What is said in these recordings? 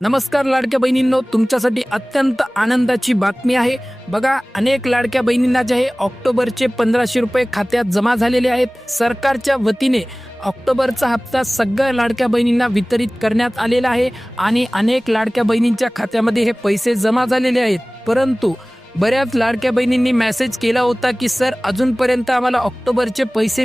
नमस्कार लाडक्या बहिणींनो तुमच्यासाठी अत्यंत आनंदाची बातमी आहे. बघा अनेक लाडक्या बहिणींना जे आहे ऑक्टोबरचे पंधराशे रुपये खात्यात जमा झालेले आहेत. सरकारच्या वतीने ऑक्टोबरचा हप्ता सगळ्या लाडक्या बहिणींना वितरित करण्यात आलेला आहे आणि अनेक लाडक्या बहिणींच्या खात्यामध्ये हे पैसे जमा झालेले आहेत. परंतु बऱ्याच लाडक्या बहिणींनी मेसेज केला होता की सर अजूनपर्यंत आम्हाला ऑक्टोबरचे पैसे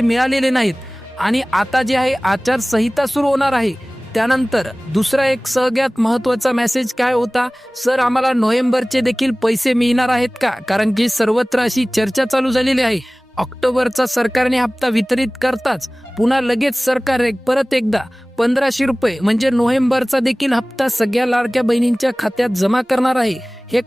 मिळालेले नाहीत आणि आता जे आहे आचारसंहिता सुरू होणार आहे. त्यानंतर दुसरा एक सगळ्यात महत्त्वाचा मेसेज काय होता? सर आम्हाला नोव्हेंबरचे देखील पैसे मिळणार आहेत का? कारण की सर्वत्र अशी चर्चा चालू झालेली आहे. ऑक्टोबरचा सरकारने हप्ता वितरित करताच पुन्हा लगेच सरकार एक परत एकदा पंधराशे रुपये म्हणजे नोव्हेंबरचा देखील हप्ता सगळ्या लाडक्या बहिणींच्या खात्यात जमा करणार आहे. हे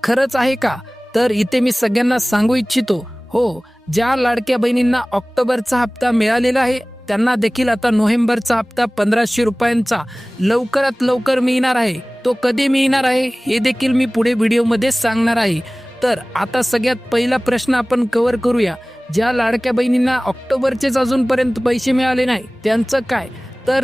खरंच आहे का? तर इथे मी सगळ्यांना सांगू इच्छितो. हो ज्या लाडक्या बहिणींना ऑक्टोबरचा हप्ता मिळालेला आहे त्यांना देखील आता नोव्हेंबरचा हप्ता पंधराशे रुपयांचा लवकरात लवकर मिळणार आहे. तो कधी मिळणार आहे हे देखील मी पुढे व्हिडिओमध्ये सांगणार आहे. तर आता सगळ्यात पहिला प्रश्न आपण कव्हर करूया. ज्या लाडक्या बहिणींना ऑक्टोबरचेच अजूनपर्यंत पैसे मिळाले नाही त्यांचं काय? तर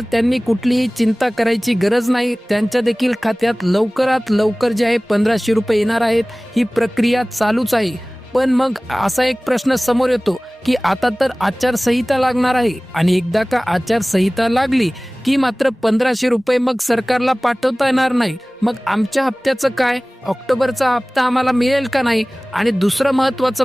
त्यांनी कुठलीही चिंता करायची गरज नाही. त्यांच्या देखील खात्यात लवकरात लवकर जे आहे पंधराशे रुपये येणार आहेत ही प्रक्रिया चालूच आहे. पण मग असा एक प्रश्न समोर येतो की आता तर आचारसंहिता लागणार आहे आणि एकदा का आचारसंहिता लागली की मात्र पंधराशे रुपये मग सरकारला पाठवता येणार नाही. मग आमच्या हप्त्याचं काय? ऑक्टोबरचा हप्ता आम्हाला मिळेल का नाही? आणि दुसरा महत्त्वाचा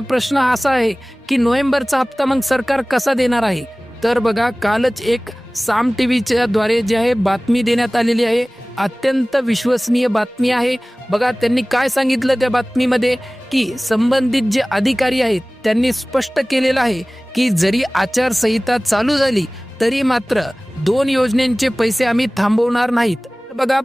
प्रश्न असा आहे की नोव्हेंबरचा हप्ता मग सरकार कसा देणार आहे? तर बघा कालच एक साम टी व्हीच्या द्वारे जे आहे बातमी देण्यात आलेली आहे. अत्यंत विश्वसनीय बातमी आहे. बघा त्यांनी काय सांगितलं त्या बातमीमध्ये? की संबंधित जे अधिकारी आहेत त्यांनी स्पष्ट केलेलं आहे की जरी आचारसंहिता चालू झाली तरी मात्र दोन योजनेचे पैसे आम्ही थांबवणार नाहीत. बघा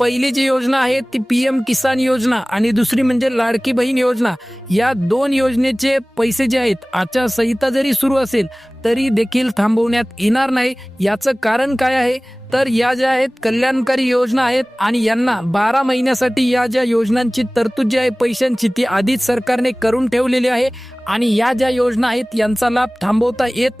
पहिली जी योजना आहे ती पी एम किसान योजना आणि दुसरी म्हणजे लाडकी बहीण योजना. या दोन योजनेचे पैसे जे आहेत आचारसंहिता जरी सुरू असेल तरी देखील थांबवण्यात येणार नाही. याचं कारण काय आहे? तर या ज्या आहेत कल्याणकारी योजना आहेत आणि यांना बारा महिन्यासाठी या ज्या योजनांची तरतूद जी आहे पैशांची ती आधीच सरकारने करून ठेवलेली आहे आणि या ज्या योजना आहेत यांचा लाभ थांबवता येत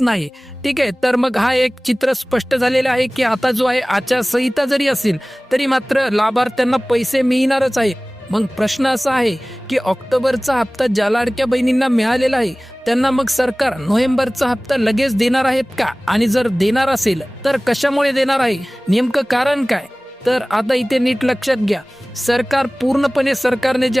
नाही. ठीक आहे तर मग हा एक चित्र स्पष्ट झालेलं आहे की आता जो आहे आचारसंहिता जरी असेल तरी मात्र लाभार्थ्यांना पैसे मिळणारच आहे. मग प्रश्न असा आहे की ऑक्टोबरचा हप्ता ज्या लाडक्या बहिणींना मिळालेला आहे त्यांना मग सरकार नोव्हेंबरचा हप्ता लगेच देणार आहेत का? आणि जर देणार असेल तर कशामुळे देणार आहे? नेमकं कारण काय? तर आता इथे नीट लक्षात घ्या. सरकार पूर्णपणे सरकारने जे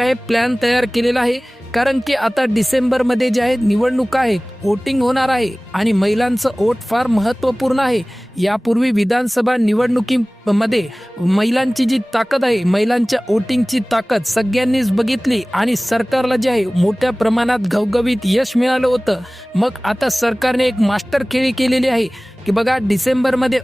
आहे प्लॅन तयार केलेला आहे. कारण की आता डिसेंबरमध्ये जे आहे निवडणुका आहेत वोटिंग होणार आहे आणि महिलांचं वोट फार महत्त्वपूर्ण आहे. यापूर्वी विधानसभा निवडणुकी मध्ये महिलांची जी ताकद आहे महिलांच्या वोटिंगची ताकद सगळ्यांनीच बघितली आणि सरकारला जे आहे मोठ्या प्रमाणात घवघवीत यश मिळालं होतं. मग आता सरकारने एक मास्टर खेळी केलेली आहे की बघा डिसेंबरमध्ये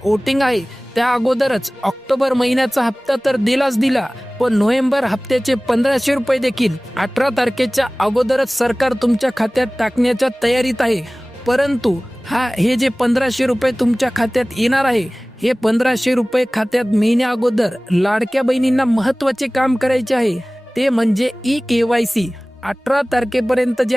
वोटिंग आहे. त्या अगोदरच ऑक्टोबर महिन्याचा हप्ता तर दिलाच दिला पण नोव्हेंबर हप्त्याचे पंधराशे रुपये देखील अठरा तारखेच्या अगोदरच सरकार तुमच्या खात्यात टाकण्याच्या तयारीत आहे. परंतु हा हे जे पंधराशे रुपये तुमच्या खात्यात येणार आहे हे पंधराशे रुपये खात्यात मिळण्या अगोदर लाडक्या बहिणींना महत्त्वाचे काम करायचे आहे. ते म्हणजे ई के वाय सी अठरा तारखेपर्यंत जे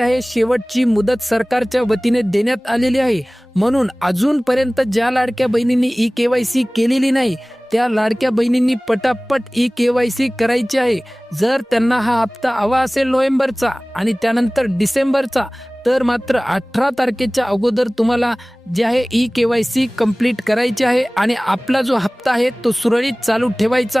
आहे शेवटची मुदत सरकारच्या वतीने देण्यात आलेली आहे. म्हणून अजूनपर्यंत ज्या लाडक्या बहिणींनी ई के वाय सी केलेली नाही त्या लाडक्या बहिणींनी पटापट ई के वाय सी करायची आहे. जर त्यांना हा हप्ता हवा असेल नोव्हेंबरचा आणि त्यानंतर डिसेंबरचा तर मात्र अठरा तारखेच्या अगोदर तुम्हाला जे आहे E K Y C complete करायची आहे आणि आपला जो हप्ता आहे तो सुरळीत चालू ठेवायचा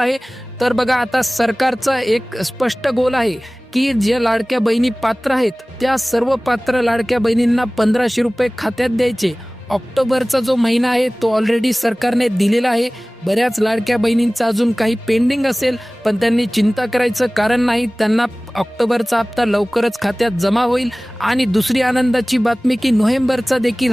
आहे. तर बघा आता सरकारचा एक स्पष्ट गोल आहे की ज्या लाडक्या बहिणी पात्र आहेत त्या सर्व पात्र लाडक्या बहिणींना पंधराशे रुपये खात्यात द्यायचे. ऑक्टोबरचा जो महिना आहे तो ऑलरेडी सरकारने दिलेला आहे. बऱ्याच लाडक्या बहिणींचा अजून काही पेंडिंग असेल पण त्यांनी चिंता करायचं कारण नाही. त्यांना ऑक्टोबरचा हप्ता लवकरच खात्यात जमा होईल. आणि दुसरी आनंदाची बातमी की नोव्हेंबरचा देखील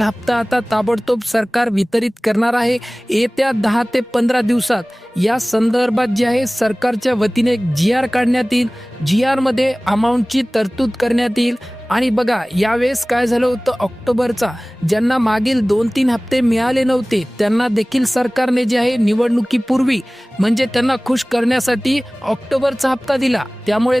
हप्ता आता ताबडतोब सरकार वितरित करणार आहे. येत्या दहा ते पंधरा दिवसात या संदर्भात जे आहे सरकारच्या वतीने एक जी आर काढण्यात येईल. जी आरमध्ये अमाऊंटची तरतूद करण्यात येईल. आणि बघा यावेळेस काय झालं होतं ऑक्टोबरचा? ज्यांना मागील दोन तीन हप्ते मिळाले नव्हते त्यांना देखील सरकारने जे आहे निवडणुकीपूर्वी म्हणजे त्यांना खुश करण्यासाठी ऑक्टोबरचा हप्ता दिला. त्यामुळे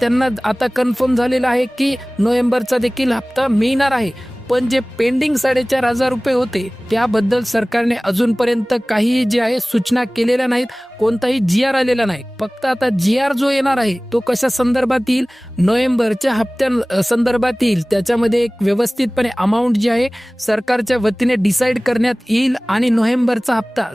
त्यांना आता कन्फर्म झालेलं आहे की नोव्हेंबरचा देखील हप्ता मिळणार आहे. पण जे पेंडिंग साडेचार हजार रुपये होते त्याबद्दल सरकारने अजूनपर्यंत काही जे आहे सूचना केलेल्या नाहीत कोणताही जी आर आलेला नाही. फक्त आता जी आर जो येणार आहे तो कशा संदर्भात येईल? नोव्हेंबरच्या हप्त्या संदर्भात येईल. त्याच्यामध्ये एक व्यवस्थितपणे अमाऊंट जी आहे सरकारच्या वतीने डिसाईड करण्यात येईल आणि नोव्हेंबरचा हप्ता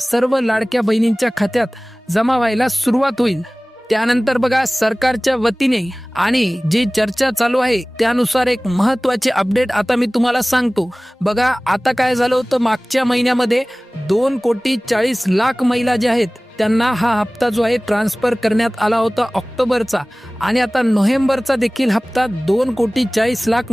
सर्व लाडक्या बहिणींच्या खात्यात जमा व्हायला सुरुवात होईल. त्यानंतर बघा सरकारच्या वतीने आणि जी चर्चा चालू आहे त्यानुसार एक महत्त्वाचे अपडेट आता मी तुम्हाला सांगतो. बघा आता काय झालं होतं मागच्या महिन्यामध्ये दोन कोटी चाळीस लाख महिला ज्या आहेत त्यांना हा हप्ता जो आहे ट्रान्सफर करण्यात आला होता ऑक्टोबरचा. आणि आता नोव्हेंबरचा देखील हप्ता दोन कोटी चाळीस लाख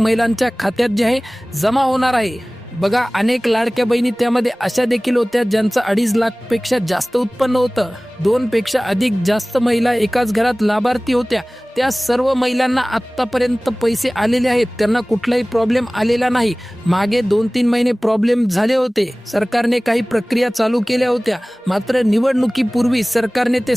महिलांच्या खात्यात जे आहे जमा होणार आहे. बघा अनेक लाडक्या बहिणी त्यामध्ये अशा देखील होत्या ज्यांचं अडीच लाखपेक्षा जास्त उत्पन्न होतं. दोन पेक्षा अधिक जास्त महिला एकाच घरात लाभार्थी होत्या. त्या सर्व महिलांना आत्तापर्यंत पैसे आलेले आहेत. त्यांना कुठलाही प्रॉब्लेम आलेला नाही. मागे दोन तीन महिने प्रॉब्लेम झाले होते. सरकारने काही प्रक्रिया चालू केल्या होत्या. मात्र निवडणुकीपूर्वी सरकारने ते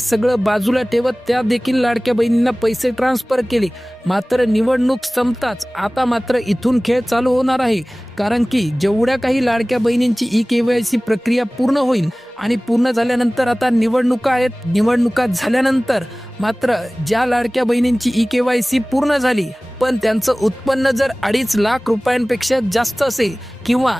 सगळं बाजूला ठेवत त्या देखील लाडक्या बहिणींना पैसे ट्रान्सफर केले. मात्र निवडणूक संपताच आता मात्र इथून खेळ चालू होणार आहे. कारण की जेवढ्या काही लाडक्या बहिणींची ई के वाय सी प्रक्रिया पूर्ण होईल आणि पूर्ण झाल्यानंतर आता निवडणुका आहेत. निवडणुका झाल्यानंतर मात्र ज्या लाडक्या बहिणींची ई के वाय सी पूर्ण झाली पण त्यांचं उत्पन्न जर अडीच लाख रुपयांपेक्षा जास्त असेल किंवा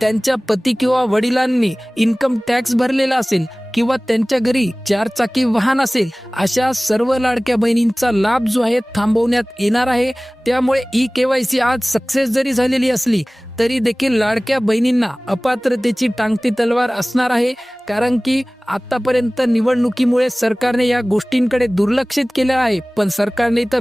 त्यांच्या पती किंवा वडिलांनी इन्कम टॅक्स भरलेला असेल किंवा त्यांच्या घरी चार चाकी वाहन असेल अशा सर्व लाडक्या बहिणींचा लाभ जो आहे थांबवण्यात येणार आहे. त्यामुळे ई के वाय सी आज सक्सेस जरी झालेली असली तरी देखील लाडक्या बहिणींना अपात्रतेची टांगती तलवार असणार आहे. कारण की आतापर्यंत निवडणुकीमुळे सरकारने या गोष्टींकडे दुर्लक्षित केलं आहे. पण सरकारने इथं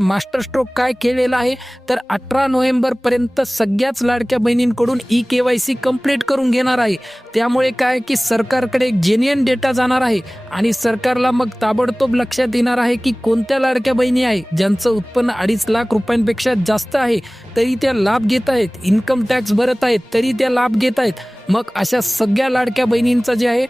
मास्टर स्ट्रोक काय केलेला आहे? तर अठरा नोव्हेंबरपर्यंत सगळ्याच लाडक्या बहिणींकडून E K Y C complete करून घेणार आहे. त्यामुळे काय की सरकारकडे एक जेन्युअन डेटा जाणार आहे. आणि सरकारला मग ताबडतोब लक्षात येणार आहे की कोणत्या लाडक्या बहिणी आहे? ज्यांचं उत्पन्न अडीच लाख रुपयांपेक्षा जास्त आहे. तरी त्या लाभ घेत आहेत. इन्कम टॅक्स भर भरत आहेत तरी त्या लाभ घेत आहेत. मग अशा सगळ्या लाडक्या बहिणींचा जे आहे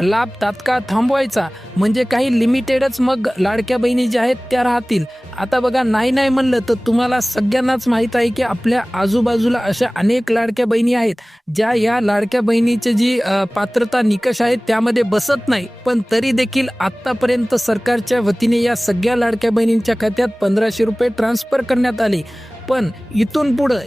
लाभ तात्काळ थांबवायचा. म्हणजे काही लिमिटेडच मग लाडक्या बहिणी ज्या आहेत त्या राहतील. आता बघा नाही नाही म्हणलं तर तुम्हाला सगळ्यांनाच माहीत आहे की आपल्या आजूबाजूला अशा अनेक लाडक्या बहिणी आहेत ज्या या लाडक्या बहिणीचे जी पात्रता निकष आहेत त्यामध्ये बसत नाही. पण तरी देखील आत्तापर्यंत सरकारच्या वतीने या सगळ्या लाडक्या बहिणींच्या खात्यात पंधराशे रुपये ट्रान्सफर करण्यात आले. पण इथून पुढं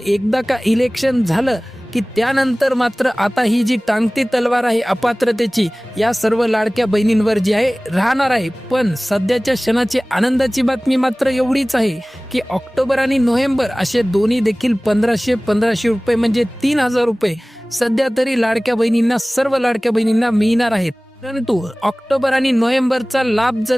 एकदा का इलेक्शन झालं की त्यानंतर मात्र आता ही जी टांगती तलवार आहे अपात्रतेची या सर्व लाडक्या बहिणींवर जी आहे राहणार आहे. पण सध्याच्या क्षणाची आनंदाची बातमी मात्र एवढीच आहे की ऑक्टोबर आणि नोव्हेंबर असे दोन्ही देखील पंधराशे पंधराशे रुपये म्हणजे तीन हजार रुपये सध्या तरी लाडक्या बहिणींना सर्व लाडक्या बहिणींना मिळणार आहेत. परंतु ऑक्टोबर आणि नोव्हेंबरचा लाभ जर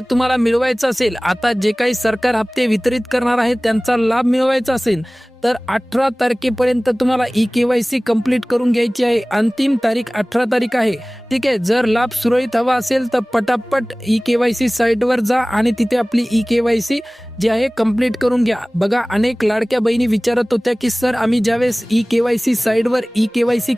तुम्हाला मिळवायचा असेल आता जे काही सरकार हप्ते वितरित करणार आहे त्यांचा लाभ मिळवायचा असेल तर अठरा तारखेपर्यंत तुम्हाला E K Y C complete करून घ्यायची आहे. अंतिम तारीख अठरा तारीख आहे. ठीक आहे जर लाभ सुरळीत हवा असेल तर पटापट ई के वाय सी साईटवर जा आणि तिथे आपली ई के वाय सी जी आहे कंप्लीट करून घ्या. बघा अनेक लाडक्या बहिणी विचारत होत्या की सर आम्ही ज्यावेळेस ई के वाय सी साईटवर ई के वाय सी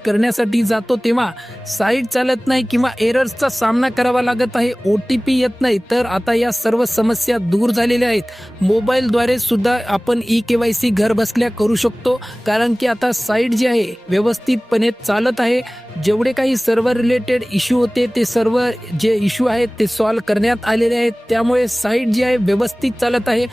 करण्यासाठी जातो तेव्हा साईट चालत नाही किंवा एरर्सचा सामना करावा लागत आहे ओ टी पी येत नाही. तर आता या सर्व समस्या दूर झालेल्या आहेत. मोबाईलद्वारे सुद्धा आपण ई के वाय सी घर बसल्या करू शकतो कारण की आता साईट जी आहे व्यवस्थितपणे चालत आहे. जेवढे काही सर्व्हर रिलेटेड इश्यू होते ते सर्व जे इश्यू आहेत ते सॉल्व्ह करण्यात आलेले आहेत. त्यामुळे साईट जी आहे व्यवस्थित चालत आहे.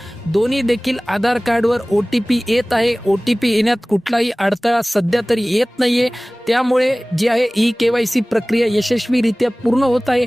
दोन्ही देखील आधार कार्डवर ओ टी पी येत आहे. ओ टी पी येण्यात कुठलाही अडथळा सध्या तरी येत नाहीये. त्यामुळे जे आहे ई के वाय सी प्रक्रिया यशस्वीरित्या पूर्ण होत आहे.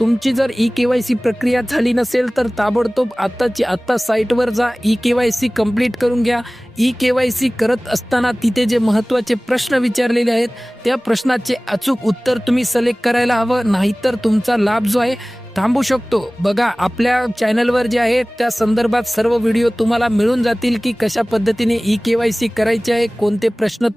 तुमची जर ई के वाय सी प्रक्रिया झाली नसेल तर ताबडतोब आत्ताची आत्ता साईटवर जा. E K Y C complete करून घ्या. ई के वाय सी करत असताना तिथे जे महत्त्वाचे प्रश्न विचारलेले आहेत त्या प्रश्नाचे अचूक उत्तर तुम्ही सिलेक्ट करायला हवं नाहीतर तुमचा लाभ जो आहे थांबू शकतो. बघा आपल्या चॅनलवर जे आहे त्या संदर्भात सर्व व्हिडिओ तुम्हाला मिळून जातील की कशा पद्धतीने ई के वाय सी करायचे आहे कोणते प्रश्न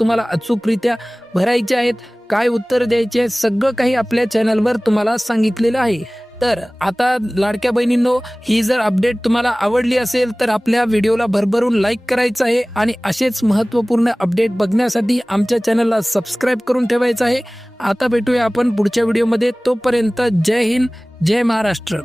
तुम्हाला अचूकरित्या भरायचे आहेत. काय उत्तर द्यायचे सगळं काही आपल्या चॅनलवर तुम्हाला सांगितलेलं आहे. तर आता लाडक्या बहिणींनो ही जर अपडेट तुम्हाला आवडली असेल तर आपल्या व्हिडिओला भरभरून लाईक करायचं आहे आणि असेच महत्त्वपूर्ण अपडेट बघण्यासाठी आमच्या चॅनलला सबस्क्राईब करून ठेवायचं आहे. आता भेटूया आपण पुढच्या व्हिडिओमध्ये तोपर्यंत जय हिंद जय महाराष्ट्र.